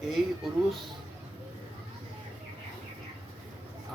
এই উরুস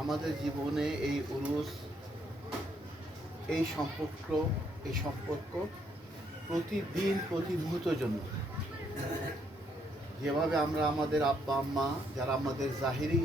আমাদের জীবনে এই উরুস, এই সম্পর্ক এই সম্পর্ক প্রতিদিন প্রতি মুহূর্তের জন্য। যেভাবে আমরা আমাদের আব্বা, আম্মা, যারা আমাদের জাহিরি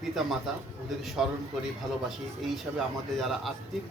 পিতা মাতা ওদেরকে স্মরণ করি, ভালোবাসি, এই হিসাবে আমাদের যারা আত্মিক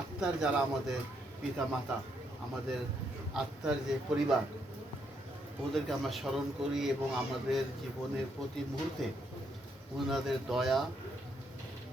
আত্মার যারা আমাদের পিতা মাতা আমাদের আত্মার যে পরিবার ওদেরকে আমরা স্মরণ করি এবং আমাদের জীবনের প্রতি মুহূর্তে ওনাদের দয়া,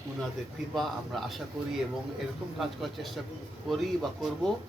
ওনাদের কৃপা আমরা আশা করি এবং এরকম কাজ করার চেষ্টা করি বা করব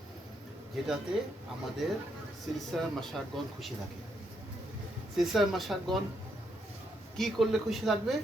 যেটাতে আমাদের সিলসিলার মাসাকগণ খুশি থাকে। সিলসিলার মাসাকগণ কি করলে খুশি থাকবে?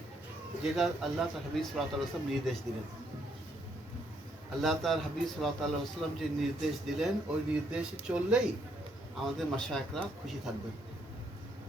যেটা আল্লাহ তার হাবিজ সাল্লাম নির্দেশ দিলেন। আল্লাহ তার হাবিজ সাল্লাম যে নির্দেশ দিলেন, ওই নির্দেশ চললেই আমাদের মাসায়করা খুশি থাকবেন।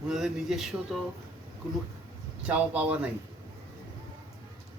ওনাদের নিজস্ব তো কোনো চাওয়া পাওয়া নাই।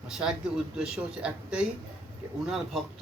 মাসায়কদের উদ্দেশ্য হচ্ছে একটাই, যে উনার ভক্ত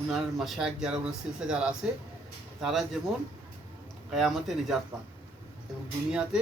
উনার মাসায়ক যারা, ওনার সিলসিলা যারা আছে, তারা যেমন কায়ামতে নিজাত পান এবং দুনিয়াতে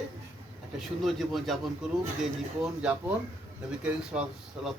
একটা সুন্দর জীবন যাপন করুক, যে জীবন যাপন নবী করিম সাল্লাহ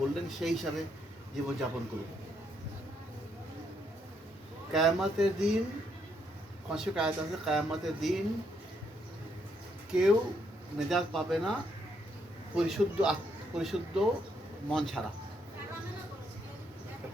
বললেন, সেই হিসাবে জীবন যাপন করুক। কায়ামাতের দিন পাঁচশো কায়াত আছে কায়ামাতের দিন কেউ নেজাত পাবে না পরিশুদ্ধ পরিশুদ্ধ মন ছাড়া।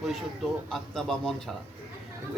পরিশুদ্ধ আত্মা বা মন ছাড়া।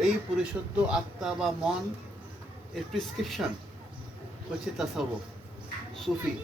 এই পরিশুদ্ধ আত্মা বা মন এর প্রেসক্রিপশন হচ্ছে তাসাউফ সুফি,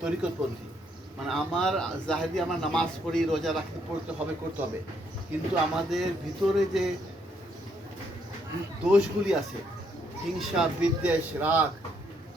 তরিকতপন্থী। মানে আমার জাহেদি আমার নামাজ পড়ি, রোজা রাখতে পড়তে হবে, করতে হবে। কিন্তু আমাদের ভিতরে যে দোষগুলি আছে। হিংসা, বিদ্বেষ, রাগ,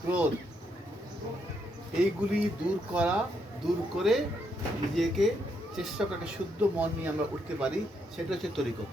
ক্রোধ, এইগুলি দূর করা, দূর করে নিজেকে চেষ্টা করে একটা শুদ্ধ মন নিয়ে আমরা উঠতে পারি, সেটা হচ্ছে তরিকত।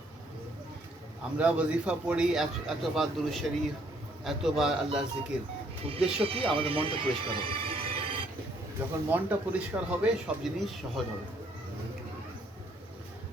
আমরা ওজিফা পড়ি, এত- এতবার দুরু শরীফ, এতবার আল্লাহ জিকির। উদ্দেশ্য কি? আমাদের মনটা পরিষ্কার হবে। যখন মনটা পরিষ্কার হবে, সব জিনিস সহজ হবে।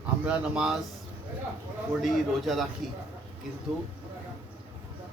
আমরা নামাজ পড়ি, রোজা রাখি। কিন্তু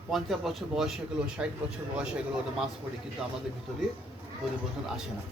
পঞ্চাশ বছর বয়স হয়ে গেলো ষাট বছর বয়স হয়ে গেলো নামাজ পড়ি কিন্তু আমাদের ভিতরে পরিবর্তন আসে না।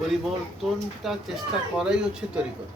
পরিবর্তনটা চেষ্টা করাই হচ্ছে তরিকত।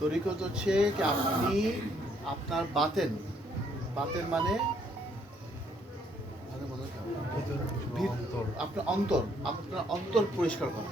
তরিকত হচ্ছে কি আপনি আপনার বাতেন। বাতেন মানে মানে মনে আপনার অন্তর আপনার অন্তর পরিষ্কার করা।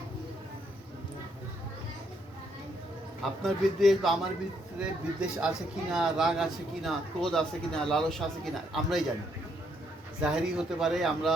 আপনার বিদ্বেষ বা আমার ভিতরে বিদ্বেষ আছে কি না রাগ আছে কি না ক্রোধ আছে কি না লালস আছে কি না আমরাই জানি। জাহেরি হতে পারে, আমরা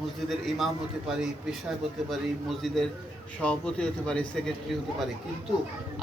মসজিদের ইমাম হতে পারি পেশায় হতে পারি, মসজিদের সভাপতি হতে পারি, সেক্রেটারি হতে পারি, কিন্তু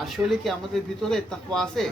আসলে কি আমাদের ভিতরে তাকওয়া আছে?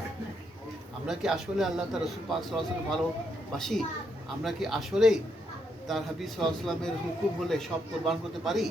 আমরা কি আসলে আল্লাহ তার রসুল পাক সাল্লাহ ভালোবাসি? আমরা কি আসলেই তার হাবিজ সাল্লামের হুকুম হলে সব কোরবান করতে পারি?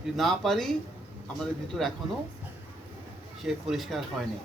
যদি না পারি, আমাদের ভিতর এখনও সে পরিষ্কার হয়নি।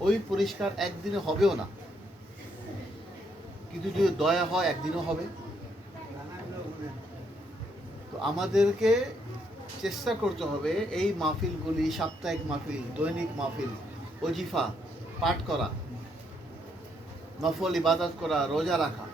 ওই পরিষ্কার একদিনে হবেও না। কিন্তু যদি দয়া হয়, একদিনও হবে। তো আমাদেরকে চেষ্টা করতে হবে এই মাহফিলগুলি, সাপ্তাহিক মাহফিল, দৈনিক মাহফিল, ওজিফা, পাঠ করা, নফল ইবাদত করা, রোজা রাখা,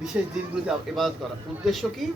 বিশেষ দিনগুলিতে ইবাদত করা। উদ্দেশ্য কি?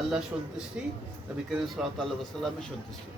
আল্লাহ সন্তুষ্টি, নবী করিম সাল্লাহ সাল্লামের সন্তুষ্টি।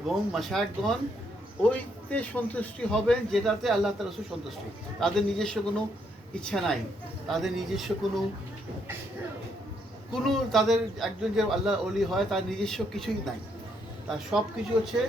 এবং মাসায়কগণ ওইতে সন্তুষ্টি হবেন যেটাতে আল্লাহ তালা সন্তুষ্টি। তাদের নিজস্ব কোনো ইচ্ছা নাই। তাদের নিজস্ব কোনো কোনো তাদের একজন যে আল্লাহ অলি হয় তার নিজস্ব কিছুই নাই। তার সব কিছু হচ্ছে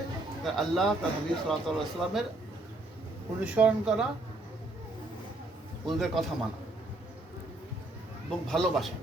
তার আল্লাহ, তার হাবিব সাল্লাহ সাল্লামের অনুসরণ করা, ওদের কথা মানা এবং ভালোবাসা।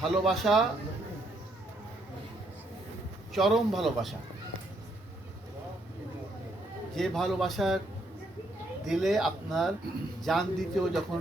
ভালোবাসা চরম ভালোবাসা। যে ভালোবাসা দিলে আপনার যান দিতেও যখন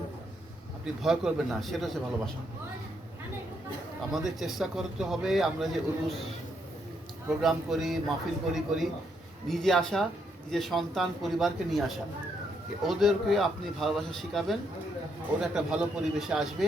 আপনি ভয় করবেন না, সেটা হচ্ছে ভালোবাসা। আমাদের চেষ্টা করতে হবে আমরা যে উরুস প্রোগ্রাম করি, মাহফিল করি করি, নিজে আসা, নিজের সন্তান, পরিবারকে নিয়ে আসা। ওদেরকে আপনি ভালোবাসা শেখাবেন, ওরা একটা ভালো পরিবেশে আসবে,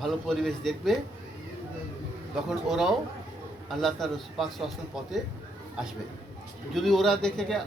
ভালো পরিবেশ দেখবে, তখন ওরাও আল্লাহ তার পাক শাসন পথে আসবে। যদি ওরা দেখে গে-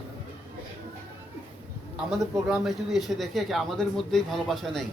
আমাদের প্রোগ্রামে যদি এসে দেখে যে আমাদের মধ্যেই ভালোবাসা নেই,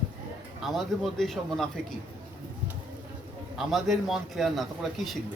আমাদের মধ্যেই সব মুনাফিকি, আমাদের মন ক্লিয়ার না তোমরা কি শিখবে?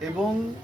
এবং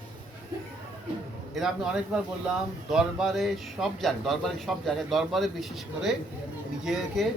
এটা আমি অনেকবার বললাম, দরবারে সব জায়গায়, দরবারে সব জায়গায়, দরবারে বিশেষ করে নিজেকে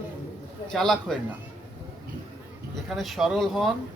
চালাক হয়েন না। এখানে সরল হন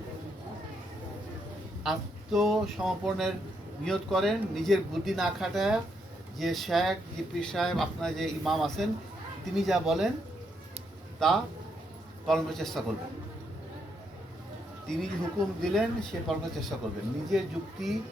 আত্মসমর্পণের নিয়ত করেন, নিজের বুদ্ধি না খাটায় যে শেখ যে পীর সাহেব, আপনার যে ইমাম আছেন, তিনি যা বলেন, তা পালনের চেষ্টা করবেন। তিনি হুকুম দিলেন, সে পালনের চেষ্টা করবেন। নিজের যুক্তি,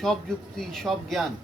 সব যুক্তি, সব জ্ঞান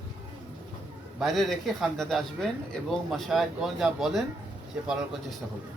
বাইরে রেখে খানকাতে আসবেন এবং মাসায়কগণ যা বলেন, সে পালন করার চেষ্টা করবেন।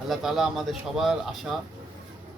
আল্লাহ তালা আমাদের সবার আশা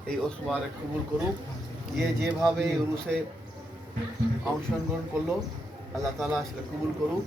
এই ওসমারে কবুল করুক। যে যেভাবে উরুসে অংশগ্রহণ করল আল্লাহ তালা আসলে কবুল করুক।